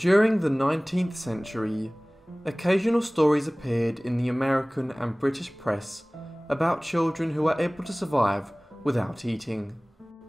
During the 19th century, occasional stories appeared in the American and British press about children who were able to survive without eating.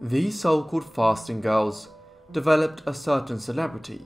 These so called fasting girls developed a certain celebrity,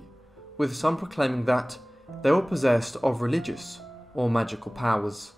with some proclaiming that they were possessed of religious or magical powers.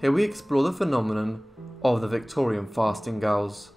Here we explore the phenomenon of the Victorian fasting girls.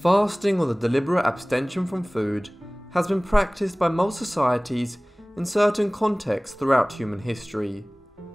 Fasting or the deliberate abstention from food has been practiced by most societies in certain contexts throughout human history.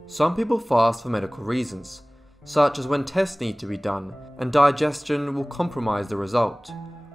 Some people fast for medical reasons, such as when tests need to be done and digestion will compromise the result,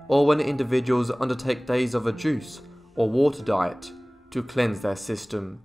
or when individuals undertake days of a juice or water diet to cleanse their system.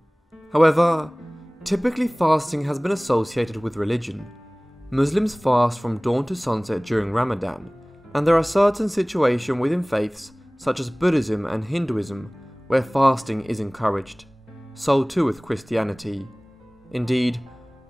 However, typically fasting has been associated with religion. Muslims fast from dawn to sunset during Ramadan, and there are certain situations within faiths, such as Buddhism and Hinduism, where fasting is encouraged. So too with Christianity. Indeed,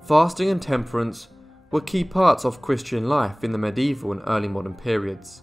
fasting and temperance were key parts of Christian life in the medieval and early modern periods.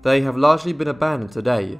They have largely been abandoned today,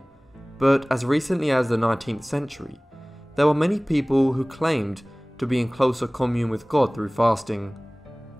but as recently as the 19th century, there were many people who claimed to be in closer commune with God through fasting.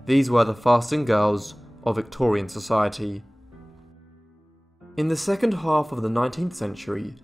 These were the fasting girls of Victorian society. In the second half of the 19th century,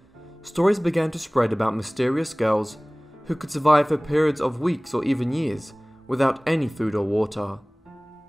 stories began to spread about mysterious girls who could survive for periods of weeks or even years without any food or water.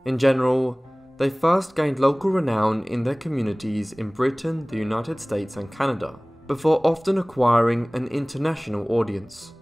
In general, they first gained local renown in their communities in Britain, the United States, and Canada, before often acquiring an international audience.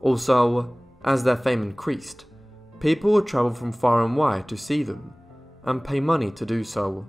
Also, as their fame increased, people would travel from far and wide to see them, and pay money to do so.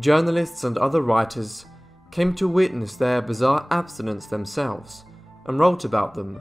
Journalists and other writers came to witness their bizarre abstinence themselves, and wrote about them,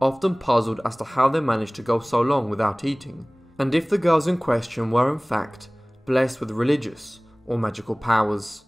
often puzzled as to how they managed to go so long without eating, and if the girls in question were in fact blessed with religious or magical powers.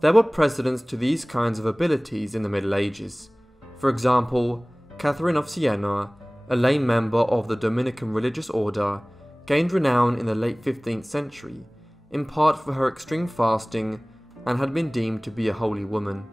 There were precedents to these kinds of abilities in the Middle Ages. For example, Catherine of Siena, a lay member of the Dominican religious order, gained renown in the late 15th century, in part for her extreme fasting and had been deemed to be a holy woman.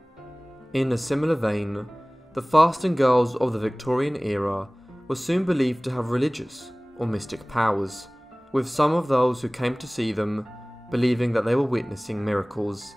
In a similar vein, the fasting girls of the Victorian era were soon believed to have religious or mystic powers, with some of those who came to see them believing that they were witnessing miracles.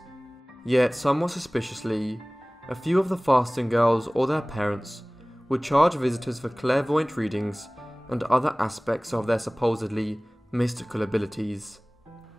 Yet, somewhat suspiciously, a few of the fasting girls or their parents would charge visitors for clairvoyant readings and other aspects of their supposedly mystical abilities.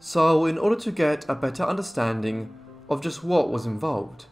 So, in order to get a better understanding of just what was involved,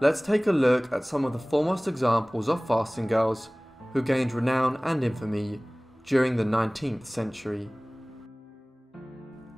let's take a look at some of the foremost examples of fasting girls who gained renown and infamy during the 19th century.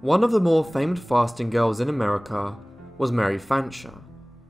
One of the more famed fasting girls in America was Mary Fancher,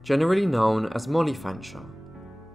generally known as Molly Fancher.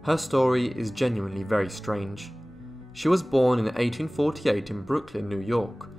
Her story is genuinely very strange. She was born in 1848 in Brooklyn, New York,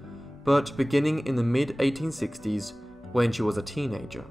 but beginning in the mid 1860s, when she was a teenager,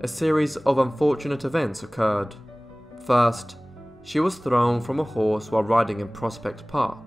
a series of unfortunate events occurred. First, she was thrown from a horse while riding in Prospect Park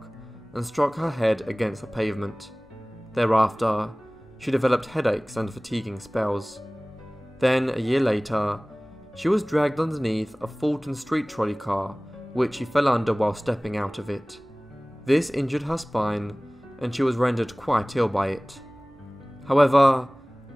and struck her head against the pavement. Thereafter, she developed headaches and fatiguing spells. Then, a year later, she was dragged underneath a Fulton Street trolley car, which she fell under while stepping out of it. This injured her spine, and she was rendered quite ill by it. However,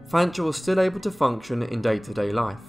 Fancher was still able to function in day to day life.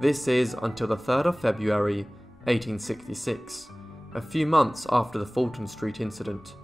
This is until the 3rd of February 1866, a few months after the Fulton Street incident,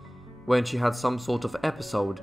when she had some sort of episode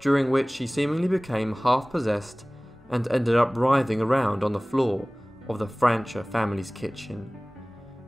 during which she seemingly became half possessed and ended up writhing around on the floor of the Fancher family's kitchen.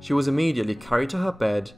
She was immediately carried to her bed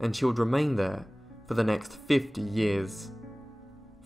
and she would remain there for the next 50 years.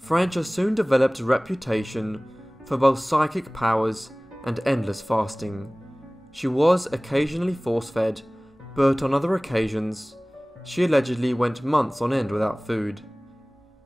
Fancher soon developed a reputation for both psychic powers and endless fasting. She was occasionally force fed, but on other occasions, she allegedly went months on end without food.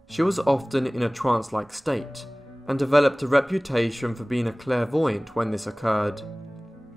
She was often in a trance like state and developed a reputation for being a clairvoyant when this occurred.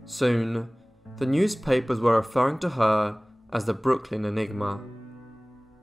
Soon, the newspapers were referring to her as the Brooklyn Enigma.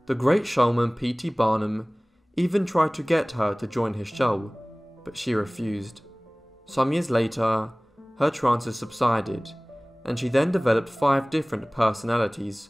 The great showman P.T. Barnum even tried to get her to join his show, but she refused. Some years later, her trances subsided, and she then developed five different personalities,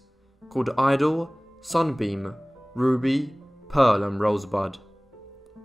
called Idol, Sunbeam, Ruby, Pearl, and Rosebud.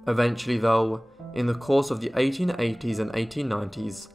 Eventually, though, in the course of the 1880s and 1890s,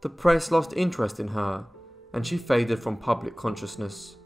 the press lost interest in her and she faded from public consciousness.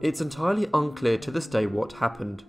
It's entirely unclear to this day what happened.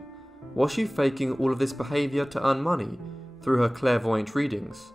Was she faking all of this behaviour to earn money through her clairvoyant readings?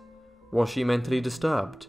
Was she mentally disturbed?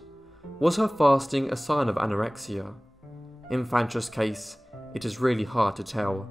Was her fasting a sign of anorexia? In Fancher's case, it is really hard to tell.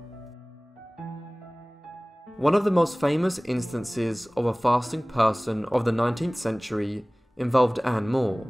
One of the most famous instances of a fasting person of the 19th century involved Anne Moore,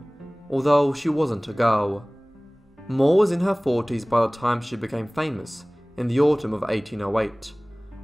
although she wasn't a girl. Moore was in her 40s by the time she became famous in the autumn of 1808,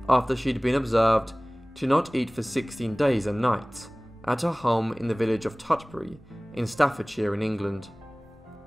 after she'd been observed to not eat for 16 days and nights at her home in the village of Tutbury in Staffordshire in England.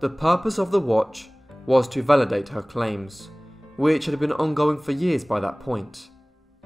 The purpose of the watch was to validate her claims, which had been ongoing for years by that point.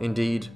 Indeed,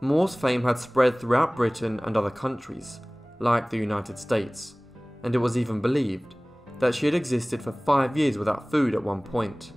Moore's fame had spread throughout Britain and other countries, like the United States, and it was even believed that she had existed for five years without food at one point.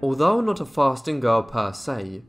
Although not a fasting girl per se,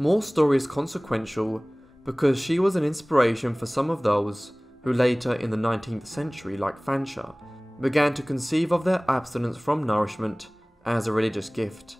Moore's story is consequential because she was an inspiration for some of those who later in the 19th century, like Fancher, began to conceive of their abstinence from nourishment as a religious gift.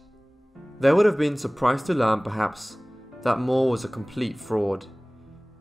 They would have been surprised to learn, perhaps, that Moore was a complete fraud.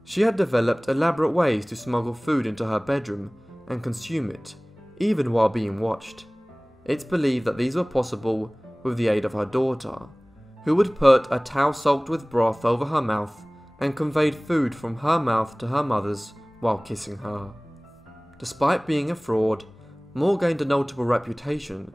She had developed elaborate ways to smuggle food into her bedroom and consume it, even while being watched. It's believed that these were possible with the aid of her daughter, who would put a towel soaked with broth over her mouth and conveyed food from her mouth to her mother's while kissing her. Despite being a fraud, Moore gained a notable reputation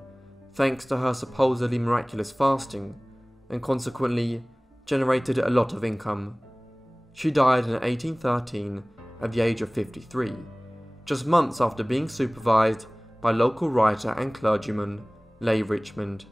thanks to her supposedly miraculous fasting, and consequently generated a lot of income. She died in 1813 at the age of 53, just months after being supervised by local writer and clergyman Legh Richmond.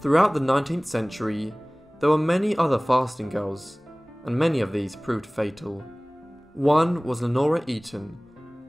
Throughout the 19th century, there were many other fasting girls, and many of these proved fatal. One was Lenora Eaton,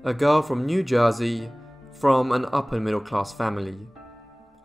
a girl from New Jersey from an upper middle class family.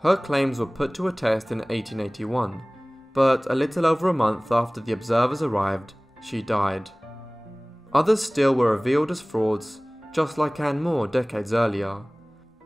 Her claims were put to a test in 1881, but a little over a month after the observers arrived, she died. Others still were revealed as frauds, just like Anne Moore decades earlier.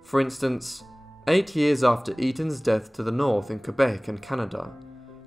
For instance, eight years after Eaton's death to the north in Quebec and Canada,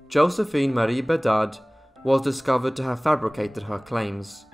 Josephine Marie Bedard was discovered to have fabricated her claims.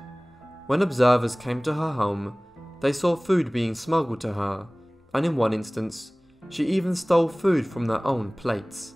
When observers came to her home, they saw food being smuggled to her, and in one instance, she even stole food from their own plates.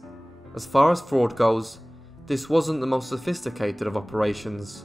As far as fraud goes, this wasn't the most sophisticated of operations.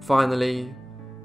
Finally,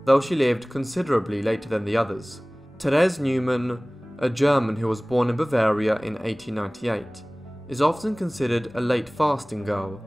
though she lived considerably later than the others, Therese Neumann, a German who was born in Bavaria in 1898, is often considered a late fasting girl.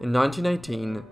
In 1918,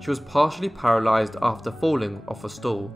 she was partially paralysed after falling off a stool.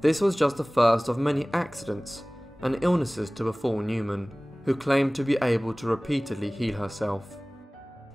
This was just the first of many accidents and illnesses to befall Neumann, who claimed to be able to repeatedly heal herself.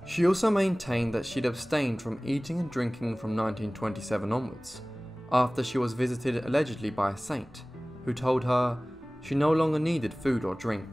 She also maintained that she'd abstained from eating and drinking from 1927 onwards, after she was visited allegedly by a saint, who told her she no longer needed food or drink.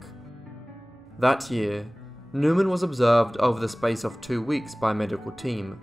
That year, Neumann was observed over the space of two weeks by a medical team,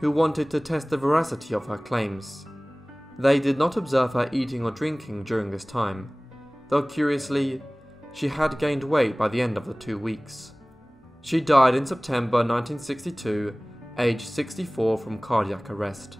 who wanted to test the veracity of her claims. They did not observe her eating or drinking during this time, though curiously, she had gained weight by the end of the two weeks. She died in September 1962, aged 64 from cardiac arrest.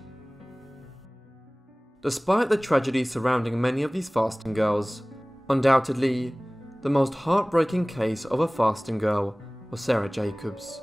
Despite the tragedy surrounding many of these fasting girls, undoubtedly, the most heartbreaking case of a fasting girl was Sarah Jacobs.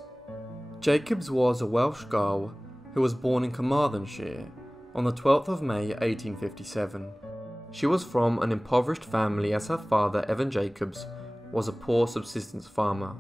Jacobs was a Welsh girl who was born in Carmarthenshire on the 12th of May 1857. She was from an impoverished family as her father, Evan Jacobs, was a poor subsistence farmer.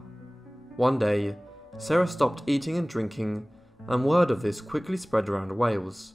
One day, Sarah stopped eating and drinking, and word of this quickly spread around Wales.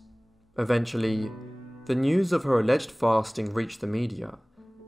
Eventually, the news of her alleged fasting reached the media,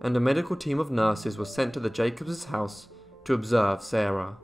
and a medical team of nurses was sent to the Jacobs' house to observe Sarah.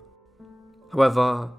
However,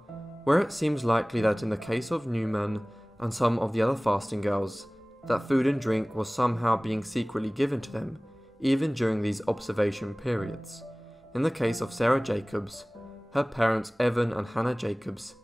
where it seems likely that in the case of Neumann and some of the other fasting girls, that food and drink was somehow being secretly given to them, even during these observation periods. In the case of Sarah Jacobs, her parents Evan and Hannah Jacobs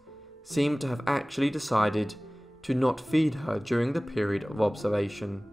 seemed to have actually decided to not feed her during the period of observation.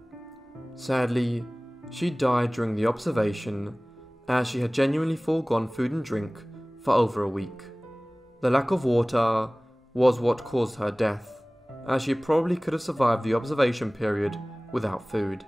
Sadly, she died during the observation as she had genuinely foregone food and drink for over a week. The lack of water was what caused her death, as she probably could have survived the observation period without food.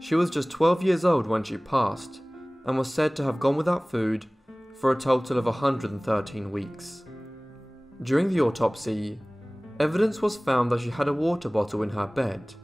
She was just 12 years old when she passed, and was said to have gone without food for a total of 113 weeks. During the autopsy, evidence was found that she had a water bottle in her bed,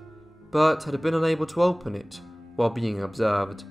but had been unable to open it while being observed.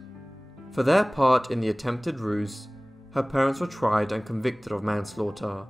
For their part in the attempted ruse, her parents were tried and convicted of manslaughter,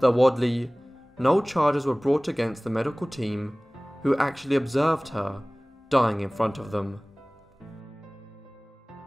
though oddly, no charges were brought against the medical team who actually observed her dying in front of them.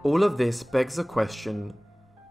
All of this begs the question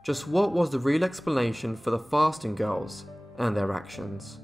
just what was the real explanation for the fasting girls and their actions?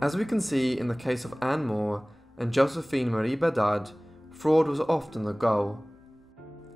As we can see in the case of Anne Moore and Josephine Marie Bedard, fraud was often the goal.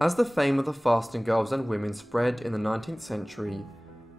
As the fame of the fasting girls and women spread in the 19th century,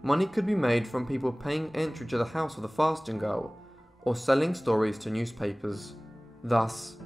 money could be made from people paying entry to the house of the fasting girl or selling stories to newspapers. Thus,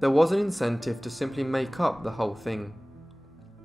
there was an incentive to simply make up the whole thing.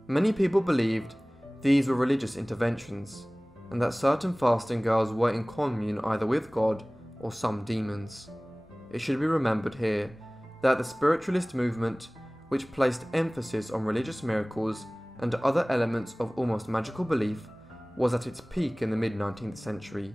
Many people believed these were religious interventions, and that certain fasting girls were in commune either with God or some demons. It should be remembered here that the spiritualist movement which placed emphasis on religious miracles and other elements of almost magical belief, was at its peak in the mid 19th century.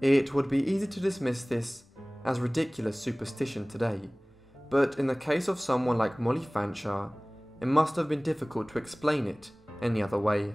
It would be easy to dismiss this as ridiculous superstition today, but in the case of someone like Molly Fancher, it must have been difficult to explain it any other way.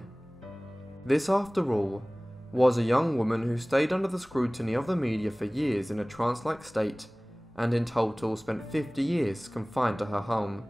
This, after all, was a young woman who stayed under the scrutiny of the media for years in a trance like state and in total spent 50 years confined to her home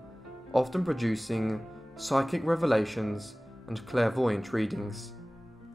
often producing psychic revelations and clairvoyant readings.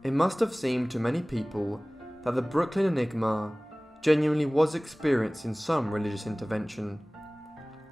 It must have seemed to many people that the Brooklyn Enigma genuinely was experiencing some religious intervention.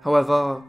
However,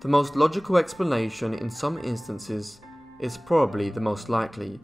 the most logical explanation in some instances is probably the most likely,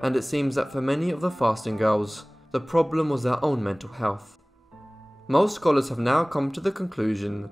and it seems that for many of the fasting girls, the problem was their own mental health. Most scholars have now come to the conclusion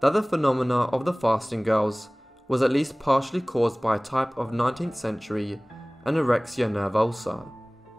that the phenomena of the fasting girls was at least partially caused by a type of 19th century anorexia nervosa,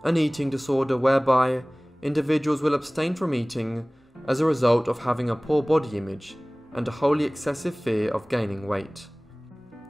an eating disorder whereby individuals will abstain from eating as a result of having a poor body image and a wholly excessive fear of gaining weight.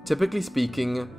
Typically speaking,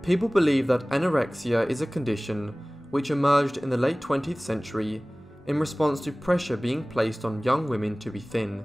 people believe that anorexia is a condition which emerged in the late 20th century in response to pressure being placed on young women to be thin.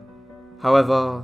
However,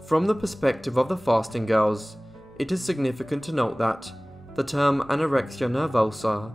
from the perspective of the fasting girls, it is significant to note that the term anorexia nervosa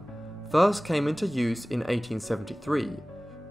first came into use in 1873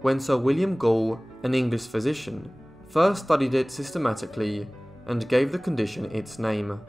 when Sir William Gull, an English physician, first studied it systematically and gave the condition its name.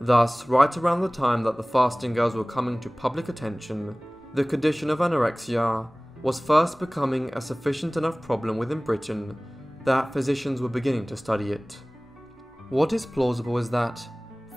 Thus, right around the time that the fasting girls were coming to public attention, the condition of anorexia was first becoming a sufficient enough problem within Britain that physicians were beginning to study it. What is plausible is that,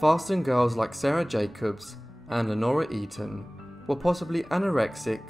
Fasting girls like Sarah Jacobs and Lenora Eaton were possibly anorexic,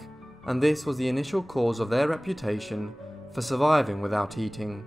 and this was the initial cause of their reputation for surviving without eating.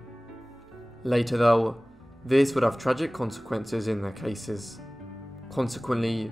Later, though, this would have tragic consequences in their cases. Consequently,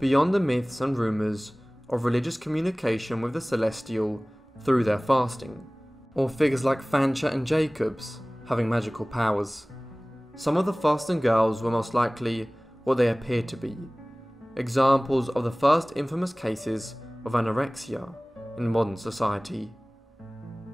beyond the myths and rumours of religious communication with the celestial through their fasting, or figures like Fancher and Jacobs having magical powers, some of the fasting girls were most likely what they appear to be. Examples of the first infamous cases of anorexia in modern society.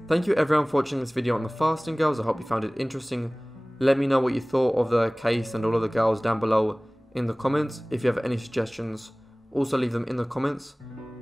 Thank you everyone for watching this video on the fasting girls, I hope you found it interesting. Let me know what you thought of the case and all of the girls down below in the comments. If you have any suggestions, also leave them in the comments.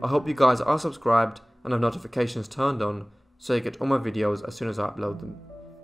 I hope you guys are subscribed and have notifications turned on so you get all my videos as soon as I upload them.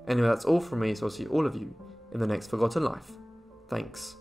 Anyway, that's all from me, so I'll see all of you in the next Forgotten Life. Thanks.